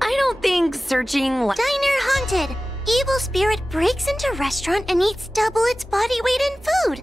I don't think searching. Diner haunted. Evil spirit breaks into restaurant and eats double its body weight in food.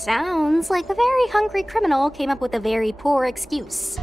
Sounds like a very hungry criminal came up with a very poor excuse.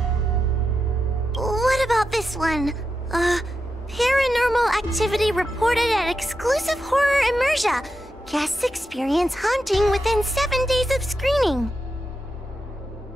What about this one? Uh, paranormal activity reported at exclusive horror immersia. Guests experience haunting within seven days of screening.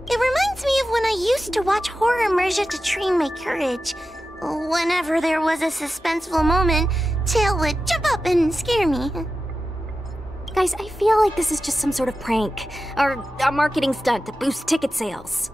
It reminds me of when I used to watch horror immersia to train my courage. Whenever there was a suspenseful moment, Tail would jump up and scare me. Guys, I feel like this is just some sort of prank, or a marketing stunt to boost ticket sales.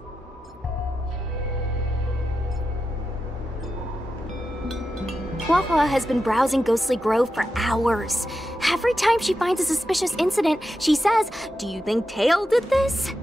Huohuo has been browsing Ghostly Grove for hours. Every time she finds a suspicious incident, she says, Do you think Tail did this?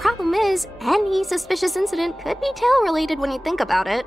Problem is, any suspicious incident could be Tail related when you think about it.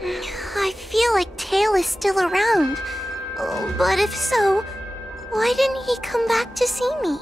I feel like Tail is still around. Oh, but if so, why didn't he come back to see me?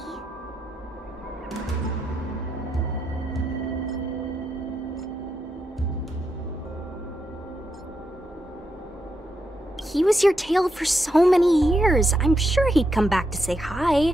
He was your tail for so many years. I'm sure he'd come back to say hi.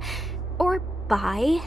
Or bye.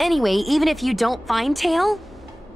Anyway, even if you don't find Tail,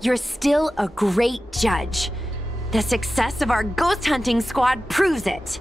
you're still a great judge. The success of our ghost hunting squad proves it.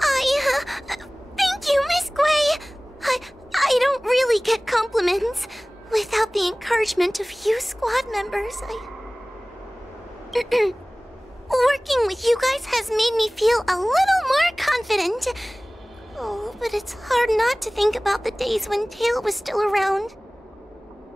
I, uh, thank you, Miss Gui. I, I don't really get compliments. Without the encouragement of you squad members, I... Working with you guys has made me feel a little more confident. Oh, but it's hard not to think about the days when Tail was still around.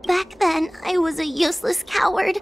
Back then, I was a useless coward.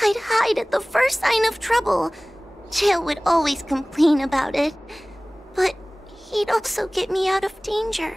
I'd hide at the first sign of trouble. Tail would always complain about it. But he'd also get me out of danger.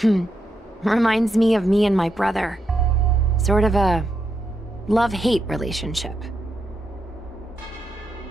Hmm. Reminds me of me and my brother. Sort of a love hate relationship.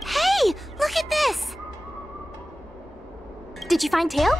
Hey, look at this! Did you find Tail?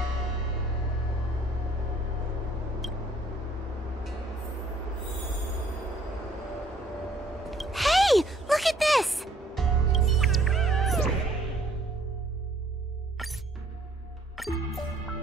Hey, look at this!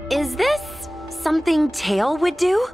Is this something Tail would do?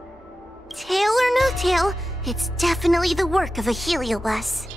Tail or no tail, it's definitely the work of a Heliobus.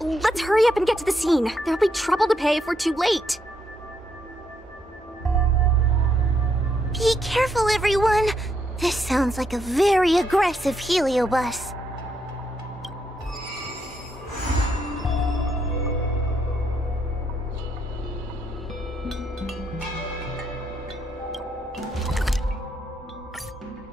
Let's hurry up and get to the scene. There'll be trouble to pay if we're too late. Be careful, everyone. This sounds like a very aggressive Heliobus.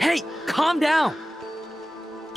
Hey, calm down!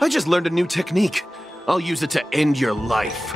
I just learned a new technique. I'll use it to end your life.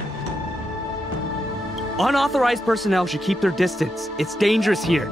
Unauthorized personnel should keep their distance. It's dangerous here.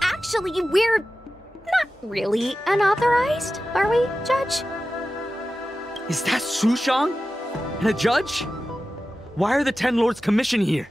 Actually, we're not really unauthorized, are we, Judge? Is that Sushang? And a judge? Why are the Ten Lords Commission here?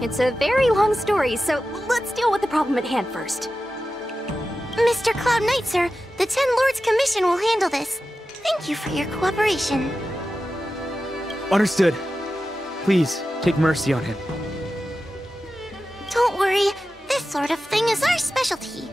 It's a very long story, so let's deal with the problem at hand first. Mr. Cloud Knight, sir, the Ten Lords Commission will handle this. Thank you for your cooperation. Understood. Please, take mercy on him. Don't worry, this sort of thing is our specialty.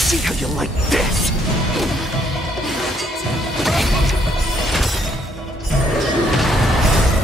See how you like this?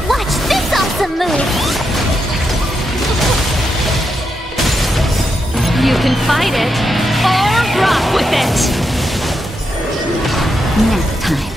Watch this awesome move! You can fight it, or rock with it! Nap time.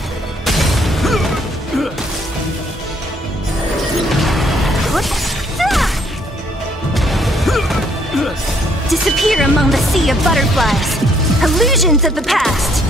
Disappear among the sea of butterflies. Illusions of the past.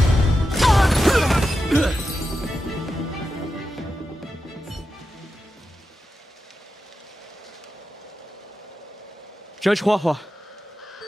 Judge Huohuo,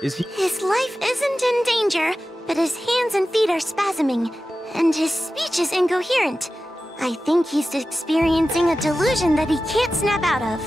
is he. His life isn't in danger, but his hands and feet are spasming, and his speech is incoherent. I think he's experiencing a delusion that he can't snap out of.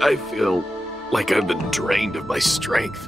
I feel like I've been drained of my strength.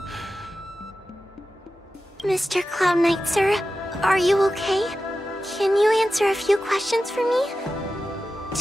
Mr. Cloud Knight, sir, are you okay? Can you answer a few questions for me?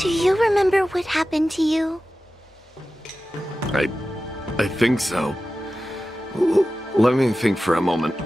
Do you remember what happened to you? I. I think so. Let me think for a moment.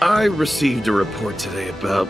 I received a report today about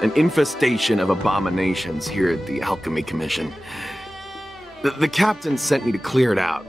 an infestation of abominations here at the Alchemy Commission. The, the captain sent me to clear it out.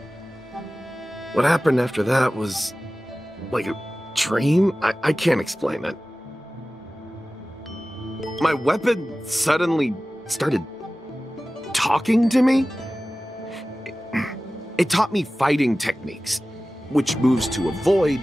What happened after that was like a dream? I, I can't explain it. My weapon suddenly started talking to me. It taught me fighting techniques, which moves to avoid,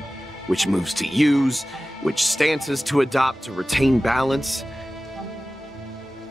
which moves to use, which stances to adopt to retain balance.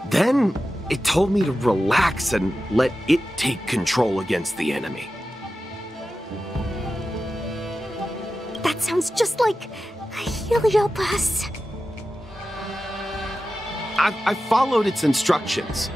Then it told me to relax and let it take control against the enemy. That sounds just like Heliobus. I, I followed its instructions.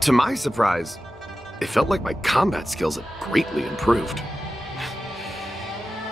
To my surprise, it felt like my combat skills had greatly improved.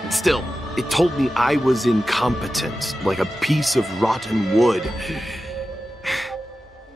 Still, it told me I was incompetent, like a piece of rotten wood.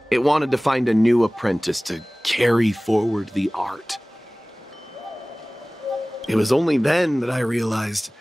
It wanted to find a new apprentice to carry forward the art. It was only then that I realized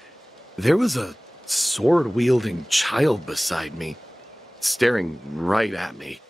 there was a sword wielding child beside me, staring right at me.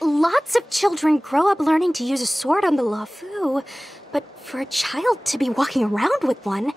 Lots of children grow up learning to use a sword on the Luofu, but for a child to be walking around with one,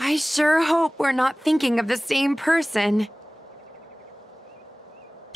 I sure hope we're not thinking of the same person.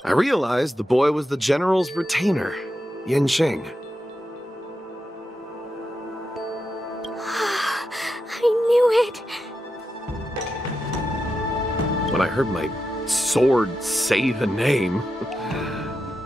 I realized the boy was the general's retainer, Yanqing. I knew it. When I heard my sword say the name,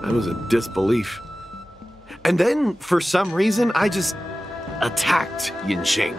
I was in disbelief. And then, for some reason, I just attacked Yanqing.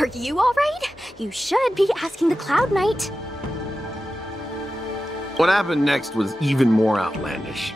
Are you alright? You should be asking the Cloud Knight. What happened next was even more outlandish.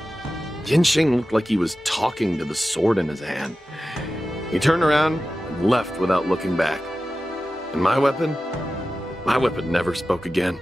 Yanqing looked like he was talking to the sword in his hand. He turned around and left without looking back. And my weapon? My weapon never spoke again.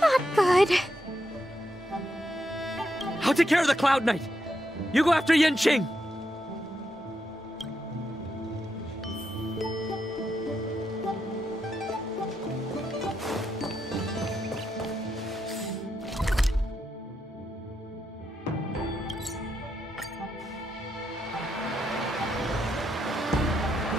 Not good. I'll take care of the Cloud Knight. You go after Yanqing.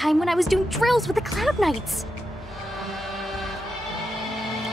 Time when I was doing drills with the Cloud Knights.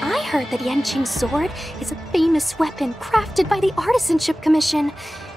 I heard that Yanqing's sword is a famous weapon crafted by the Artisanship Commission.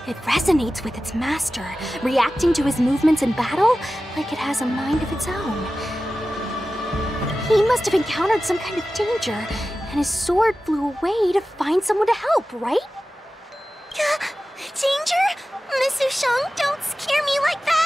It resonates with its master, reacting to his movements in battle like it has a mind of its own. He must have encountered some kind of danger, and his sword flew away to find someone to help, right? Danger? Miss Sushang, don't scare me like that!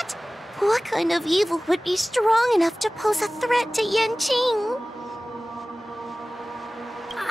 What kind of evil would be strong enough to pose a threat to Yanqing?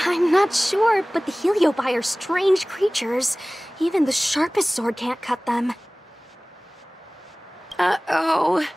I'm not sure, but the Heliobi are strange creatures. Even the sharpest sword can't cut them. Uh oh.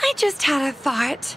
I just had a thought.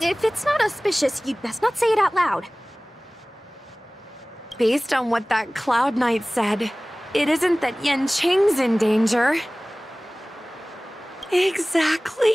If it's not auspicious, you'd best not say it out loud. Based on what that Cloud Knight said, it isn't that Yanqing's in danger. Exactly.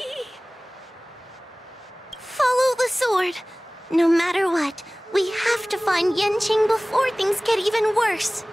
Follow the sword. No matter what, we have to find Yanqing before things get even worse.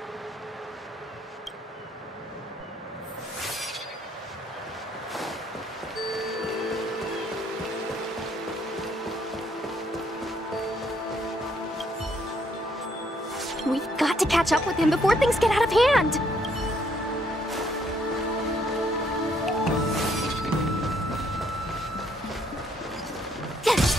We've got to catch up with him before things get out of hand.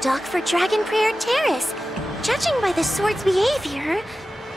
Dock for Dragon Prayer Terrace. Judging by the sword's behavior,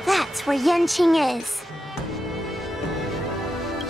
that's where Yanqing is.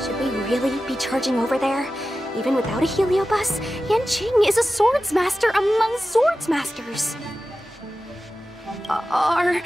Should we really be charging over there? Even without a heliobus, Yanqing is a swords master among swords masters. Are.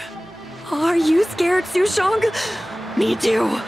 Are you scared, Sushang? Me too.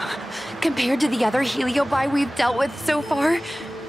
Compared to the other Heliobi we've dealt with so far,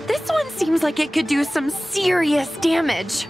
this one seems like it could do some serious damage.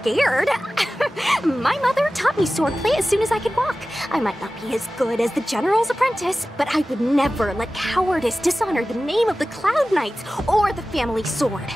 Scared? My mother taught me swordplay as soon as I could walk. I might not be as good as the General's apprentice, but I would never let cowardice dishonor the name of the Cloud Knights or the family sword.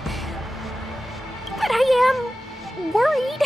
But I am worried.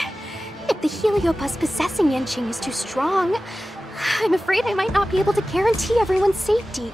If the heliobus possessing Yanqing is too strong, I'm afraid I might not be able to guarantee everyone's safety.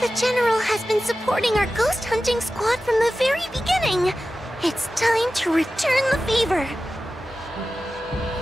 The General has been supporting our ghost hunting squad from the very beginning. It's time to return the fever.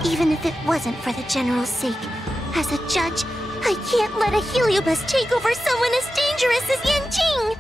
Even if it wasn't for the General's sake, as a judge, I can't let a heliobus take over someone as dangerous as Yanqing.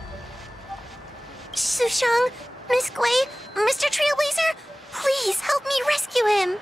Sushang, Miss Gui, Mr. Trailblazer, please help me rescue him.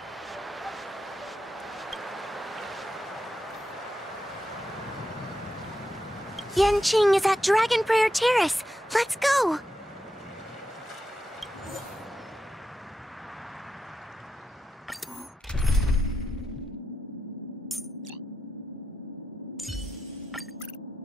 Yanqing is at Dragon Prayer Terrace. Let's go.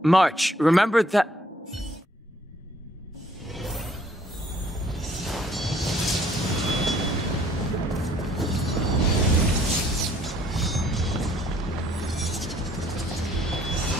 March, remember that.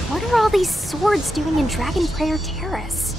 What are all these swords doing in Dragon Prayer Terrace?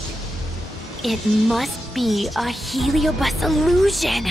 It must be a Heliobus illusion.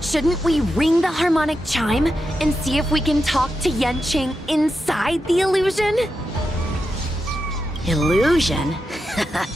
Shouldn't we ring the harmonic chime and see if we can talk to Yanqing inside the illusion? Illusion?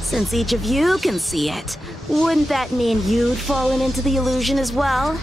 Since each of you can see it, wouldn't that mean you'd fallen into the illusion as well?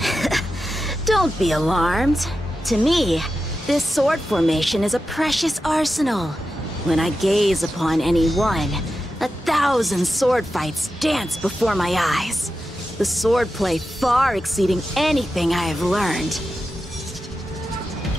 Don't be alarmed. To me, this sword formation is a precious arsenal. When I gaze upon any one, a thousand sword fights dance before my eyes. The swordplay far exceeding anything I have learned.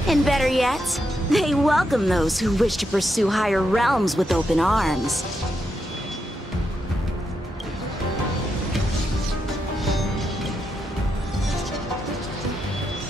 And better yet, they welcome those who wish to pursue higher realms with open arms.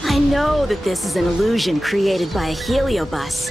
I know that this is an illusion created by a heliobus.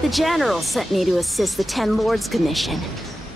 The General sent me to assist the Ten Lords Commission.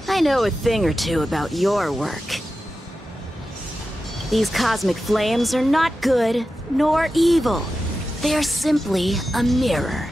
I know a thing or two about your work. These cosmic flames are not good, nor evil. They are simply a mirror.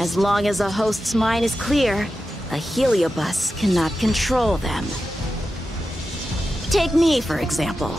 As long as a host's mind is clear, a heliobus cannot control them. Take me, for example.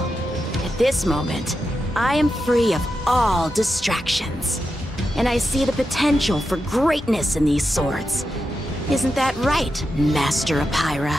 At this moment, I am free of all distractions. And I see the potential for greatness in these swords. Isn't that right, Master Apira?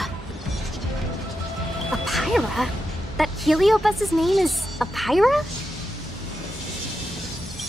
Apira? That heliobus's name is Apira?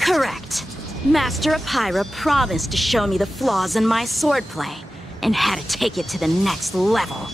Correct. Master Apira promised to show me the flaws in my swordplay, and how to take it to the next level.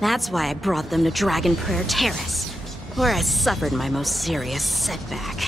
That's why I brought them to Dragon Prayer Terrace, where I suffered my most serious setback.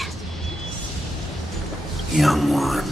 Young one,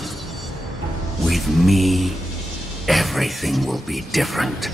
with me, everything will be different.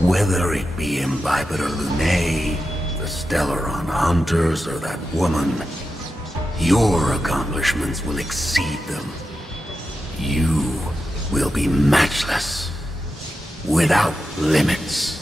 Whether it be Imbibitor Lunae, the Stellaron Hunters, or that woman, your accomplishments will exceed them. You will be matchless, without limits.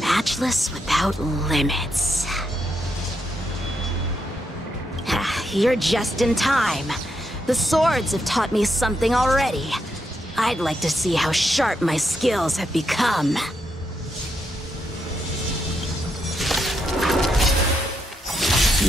Matchless without limits. You're just in time. The swords have taught me something already. I'd like to see how sharp my skills have become.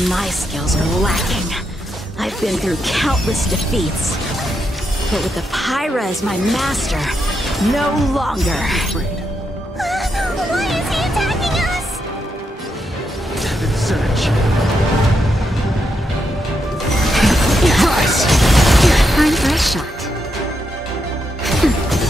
My skills are lacking. I've been through countless defeats. But with the Pyra as my master, no longer. Why is he attacking us? Devin Surge. Time for a shot.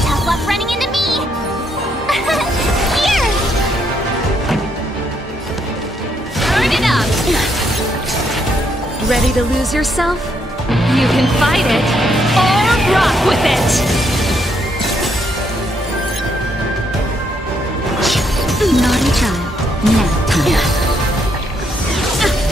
Tough luck running into me. Ready to lose yourself? You can fight it, or rock with it! Naughty child. Now time.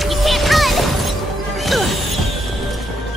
You can't run.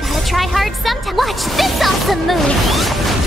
Gotta try hard sometime. Watch this awesome move.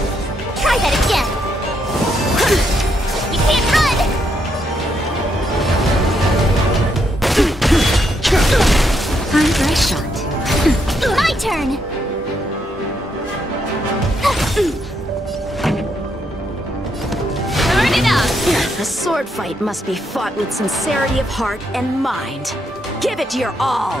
Must be fought with sincerity of heart and mind. Give it your all!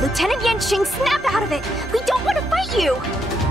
Lieutenant Yanqing, snap out of it! We don't want to fight you!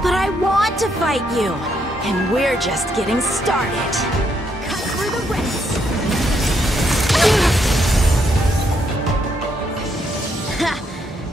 But I want to fight you! And we're just getting started. Cut through the ranks! Ha!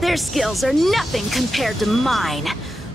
Their skills are nothing compared to mine.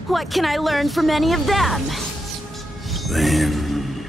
What can I learn from any of them? Then,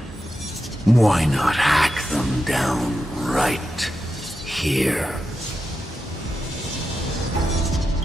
why not hack them down right here?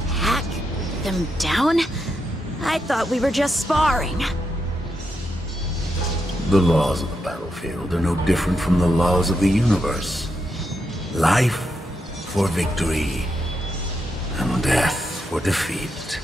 Hack them down? I thought we were just sparring. The laws of the battlefield are no different from the laws of the universe. Life for victory, and death for defeat.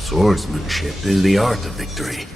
Swordsmanship is the art of victory,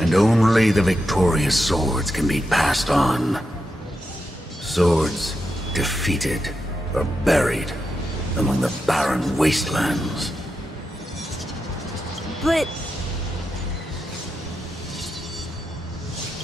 and only the victorious swords can be passed on. Swords defeated or buried among the barren wastelands. But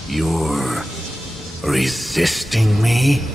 You're resisting me?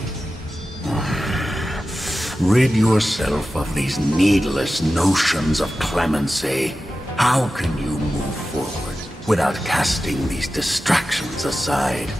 Rid yourself of these needless notions of clemency. How can you move forward without casting these distractions aside?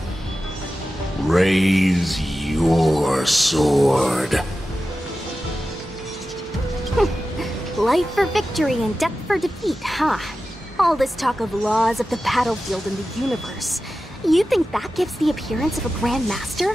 Raise your sword. Life for victory and death for defeat, huh? All this talk of laws of the battlefield and the universe. You think that gives the appearance of a Grand Master?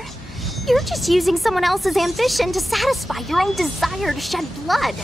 You're just using someone else's ambition to satisfy your own desire to shed blood.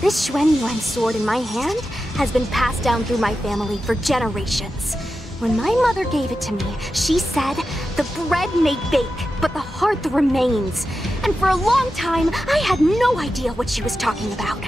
This Xuan Yuan sword in my hand has been passed down through my family for generations. When my mother gave it to me, she said, the bread may bake, but the heart remains. And for a long time, I had no idea what she was talking about.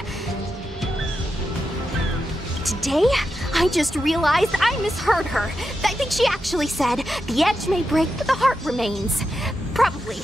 Today, I just realized I misheard her. I think she actually said, the edge may break, but the heart remains. Probably.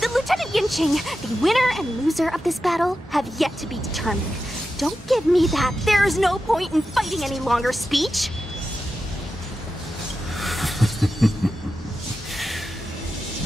The Lieutenant Yanqing, the winner and loser of this battle, have yet to be determined. Don't give me that there is no point in fighting any longer speech.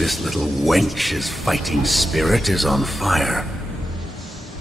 This little wench's fighting spirit is on fire.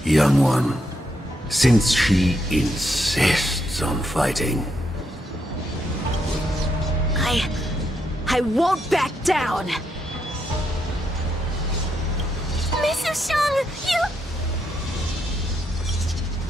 Young one, since she insists on fighting, I. I won't back down! Miss Shang, you...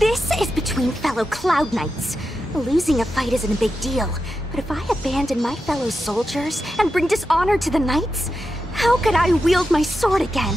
This is between fellow Cloud Knights. Losing a fight isn't a big deal, but if I abandon my fellow soldiers and bring dishonor to the Knights, how could I wield my sword again?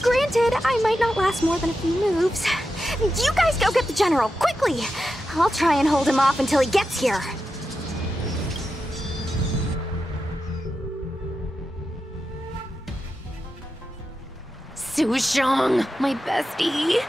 Granted, I might not last more than a few moves. You guys go get the General, quickly! I'll try and hold him off until he gets here. Sushang, my bestie.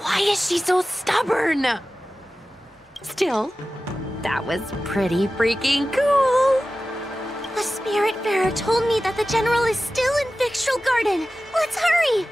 Why is she so stubborn? Still, that was pretty freaking cool. The spirit bearer told me that the General is still in Victral Garden. Let's hurry!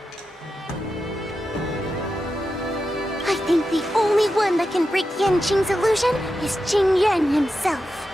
I think the only one that can break Yanqing's illusion is Jing Yuan himself.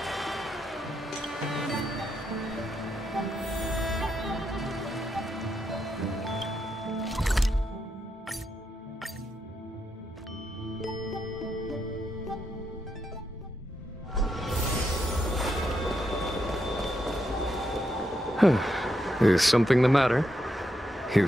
Is something the matter?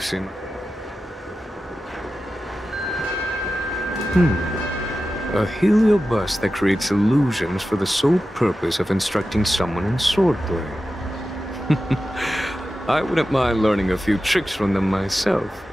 Seem... Hmm. A heliobus that creates illusions for the sole purpose of instructing someone in swordplay. I wouldn't mind learning a few tricks from them myself.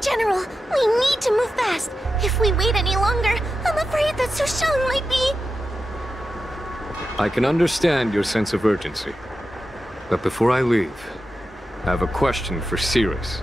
General, we need to move fast. If we wait any longer, I'm afraid that Sushang might be... I can understand your sense of urgency. But before I leave, I have a question for Cirrus.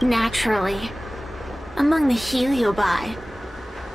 Naturally. Among the Heliobi,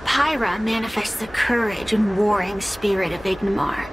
Pyra manifests the courage and warring spirit of Ignomar.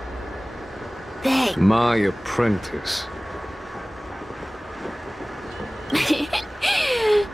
They... My apprentice.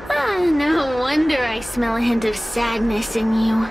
Ah, no wonder I smell a hint of sadness in you.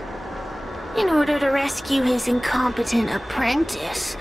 In order to rescue his incompetent apprentice,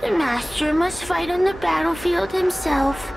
the master must fight on the battlefield himself.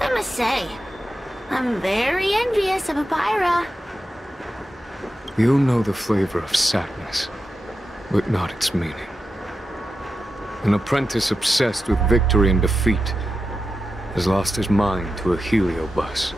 I must say, I'm very envious of Apira. You know the flavor of sadness, but not its meaning. An apprentice obsessed with victory and defeat has lost his mind to a heliobus,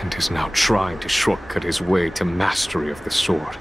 and is now trying to shortcut his way to mastery of the sword.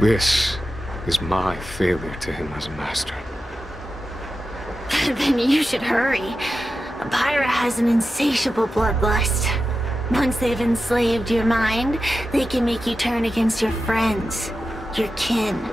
This is my failure to him as a master. then you should hurry. Pyra has an insatiable bloodlust. Once they've enslaved your mind, they can make you turn against your friends, your kin,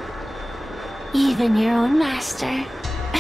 even your own master.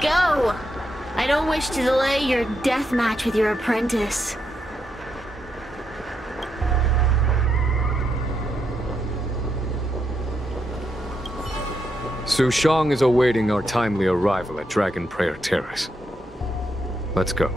Go! I don't wish to delay your death match with your apprentice. Sushang is awaiting our timely arrival at Dragon Prayer Terrace. Let's go.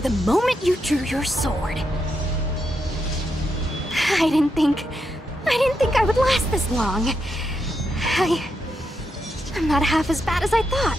The moment you drew your sword. I didn't think... I didn't think I would last this long. I... I'm not half as bad as I thought.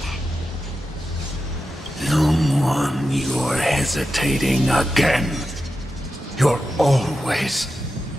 Young one, you're hesitating again. You're always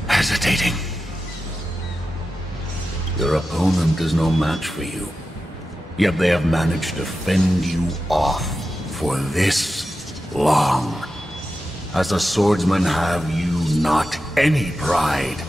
hesitating. Your opponent is no match for you. Yet they have managed to fend you off for this long. As a swordsman have you not any pride?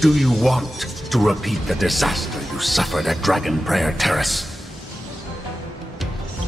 Do you want to repeat the disaster you suffered at Dragon Prayer Terrace?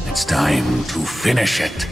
It's time to finish it.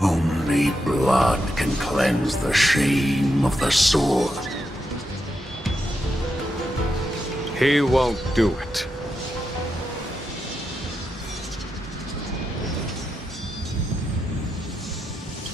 Only blood can cleanse the shame of the sword. He won't do it.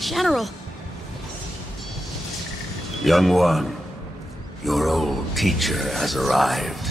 General, Young one, your old teacher has arrived.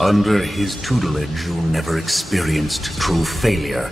Under his tutelage, you never experienced true failure.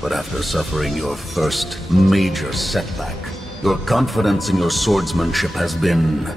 But after suffering your first major setback, your confidence in your swordsmanship has been...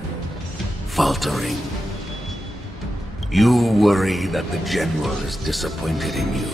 faltering. You worry that the General is disappointed in you.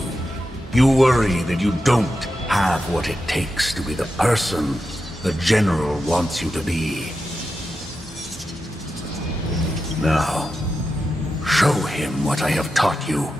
You worry that you don't have what it takes to be the person the General wants you to be. Now, show him what I have taught you.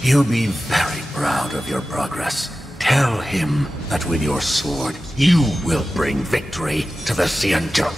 He'll be very proud of your progress. Tell him that with your sword, you will bring victory to the Xianzhou.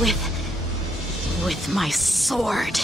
with... with my sword.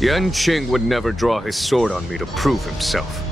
Yanqing would never draw his sword on me to prove himself.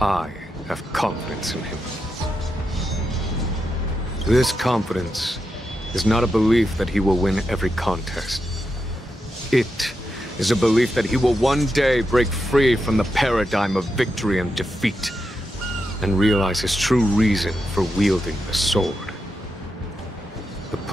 I have confidence in him. This confidence is not a belief that he will win every contest. It is a belief that he will one day break free from the paradigm of victory and defeat and realize his true reason for wielding the sword.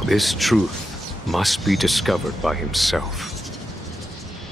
This truth must be discovered by himself.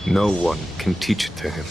No one can teach it to him.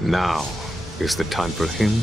Now is the time for him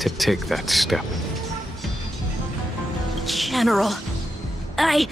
to take that step. General, I...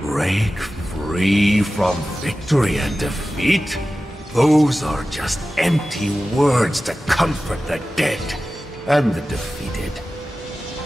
Break free from victory and defeat? Those are just empty words to comfort the dead and the defeated.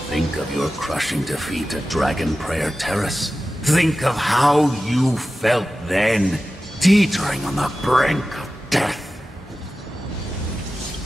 Think of your crushing defeat at Dragon Prayer Terrace. Think of how you felt then, teetering on the brink of death.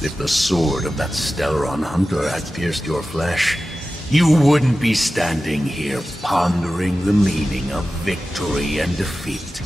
If the sword of that Stellaron hunter had pierced your flesh, you wouldn't be standing here pondering the meaning of victory and defeat.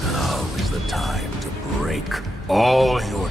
Now is the time to break all your.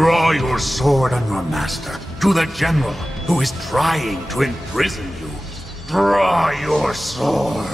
Draw your sword on your master, to the general who is trying to imprison you. Draw your sword.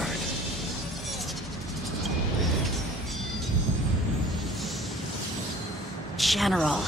General,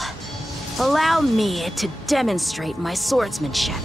allow me to demonstrate my swordsmanship.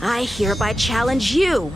I hereby challenge you.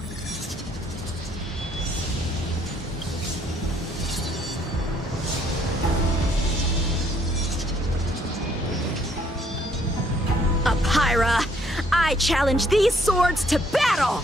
Challenge these swords to battle!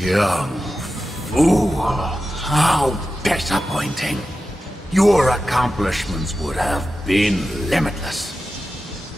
Young fool. How disappointing. Your accomplishments would have been limitless.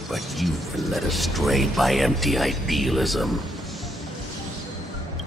But you've been led astray by empty idealism.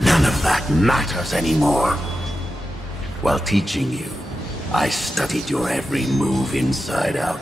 None of that matters anymore. While teaching you, I studied your every move inside out.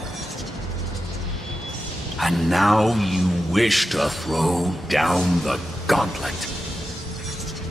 And now you wish to throw down the gauntlet.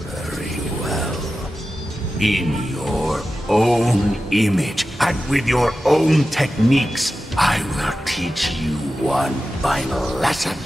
Very well. In your own image and with your own techniques, I will teach you one final lesson.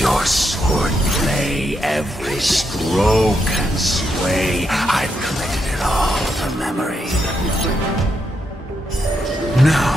Your swordplay, every stroke and sway, I've committed it all to memory. Now,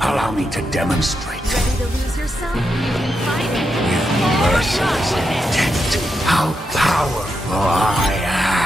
allow me to demonstrate Ready to lose yourself? You can fight it. with merciless intent how powerful I am.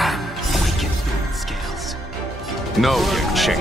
No, Yanqing.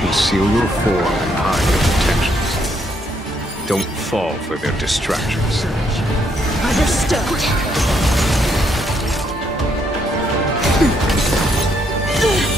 Conceal your form and hide your intentions. Don't fall for their distractions. Understood.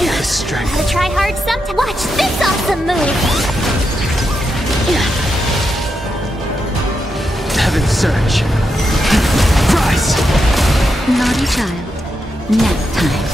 it up! Gotta try hard sometime. Watch this awesome move! Heaven's Surge. Rise! Naughty child. Nap time.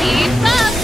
Keep up!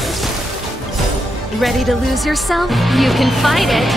Ready to lose yourself? You can fight it,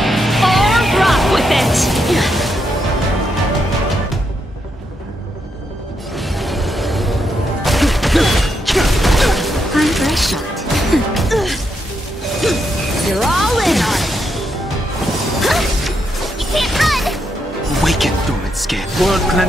or rock with it!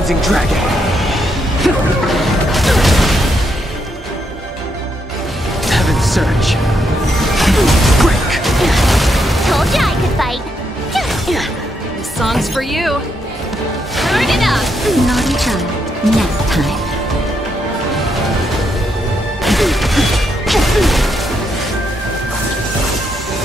Cleansing dragon. Heaven's Surge. Break! Told you I could fight. This song's for you. Turn it up! Naughty child. Nap time.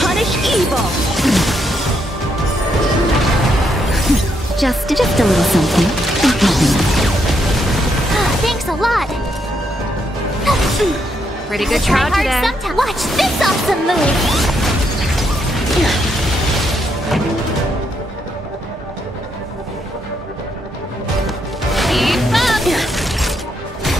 Punish evil. Just, just a little something. Ah, thanks a lot. Pretty good try today. Watch this awesome move.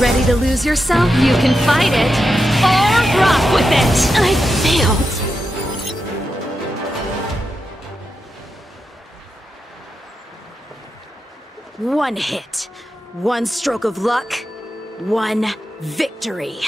Ready to lose yourself? You can fight it. Or rock with it! I failed. One hit, one stroke of luck, one victory.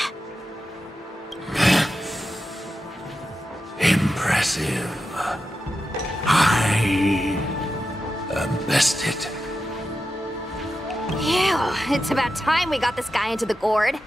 Impressive. I am bested. Ew, it's about time we got this guy into the gourd.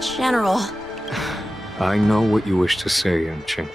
General, I know what you wish to say, Yanqing.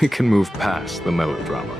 We can move past the melodrama.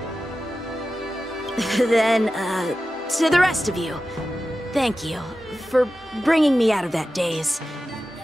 then, uh, to the rest of you, thank you for bringing me out of that daze.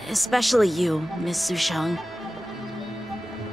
Especially you, Miss Sushang.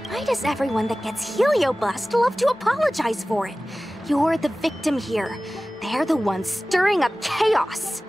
Why does everyone that gets heliobust love to apologize for it? You're the victim here. They're the ones stirring up chaos.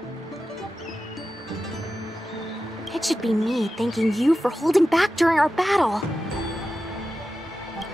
It should be me thanking you for holding back during our battle.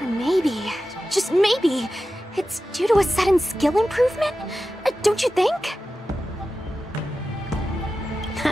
Or maybe, just maybe, it's due to a sudden skill improvement? Uh, Don't you think?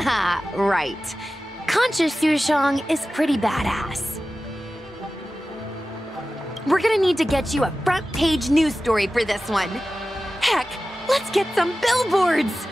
Haha, right. Conscious Sushang is pretty badass. We're gonna need to get you a front page news story for this one. Heck, let's get some billboards!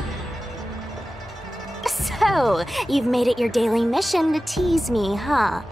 So, you've made it your daily mission to tease me, huh?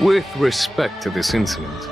With respect to this incident,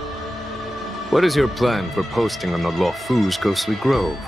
what is your plan for posting on the Luofu's Ghostly Grove?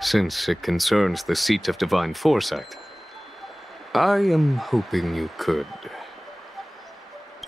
Since it concerns the seat of divine foresight, I am hoping you could.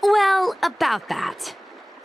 Well, about that.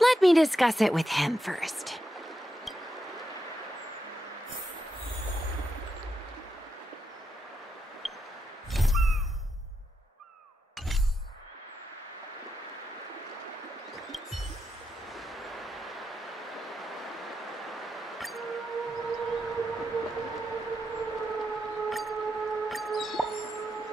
Let me discuss it with him first.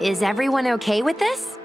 Is everyone okay with this?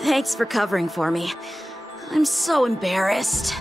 Thanks for covering for me. I'm so embarrassed.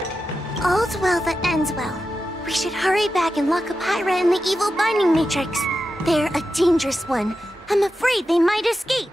All's well that ends well. We should hurry back and lock up Hyra in the evil binding matrix. They're a dangerous one. I'm afraid they might escape.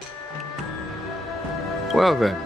Well then,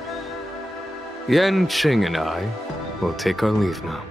Yanqing and I will take our leave now.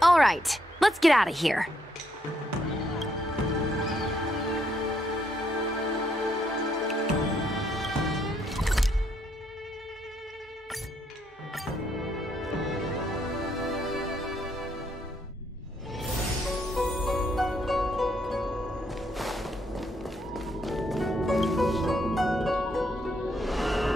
All right, let's get out of here.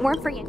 It weren't for you.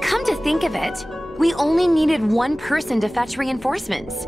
Come to think of it, we only needed one person to fetch reinforcements.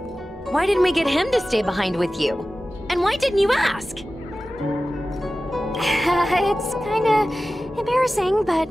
Why didn't we get him to stay behind with you? And why didn't you ask? it's kinda embarrassing, but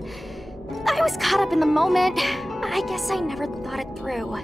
I was caught up in the moment. I guess I never thought it through.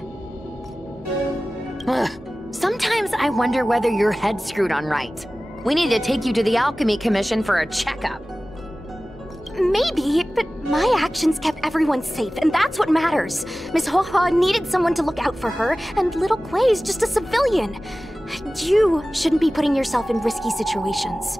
Ugh. Sometimes I wonder whether your head's screwed on right. We need to take you to the Alchemy Commission for a checkup. Maybe, but my actions kept everyone safe, and that's what matters. Miss Huohuo needed someone to look out for her, and little Quay's just a civilian. You shouldn't be putting yourself in risky situations.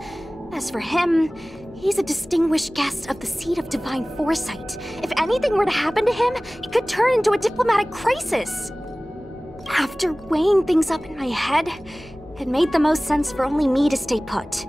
As for him, he's a distinguished guest of the Seat of Divine Foresight. If anything were to happen to him, it could turn into a diplomatic crisis. After weighing things up in my head, it made the most sense for only me to stay put.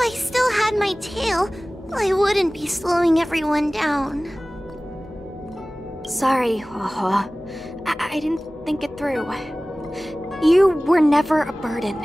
If I still had my tail, I wouldn't be slowing everyone down. Sorry, Huohuo. I, I didn't think it through. You were never a burden.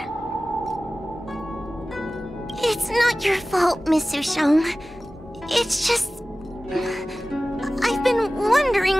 It's not your fault, Miss Sushang. It's just. I've been wondering.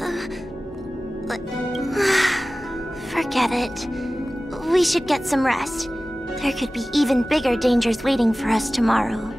Uh, forget it. We should get some rest. There could be even bigger dangers waiting for us tomorrow.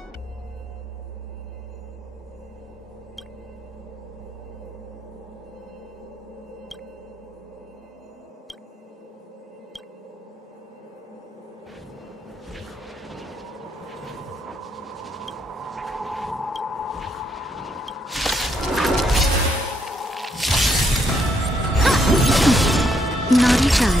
Naughty child.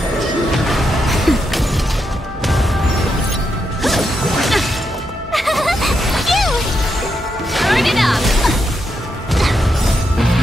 Turn it up!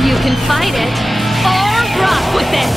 You can fight it, or rock with it!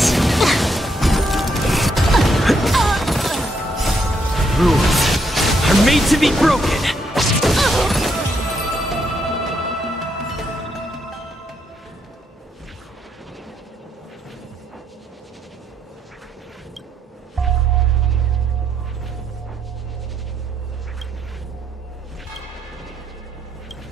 Rules are made to be broken.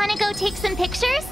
Wanna go take some pictures?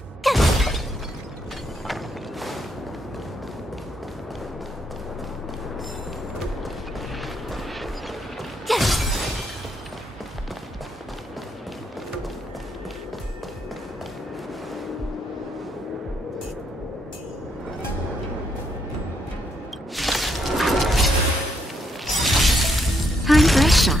Time shot.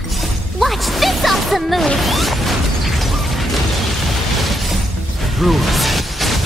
Watch this awesome move! Rules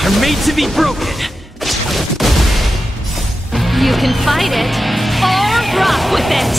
are made to be broken. You can fight it, or rock with it!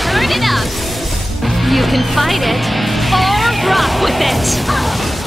Turn it up! You can fight it, or rock with it!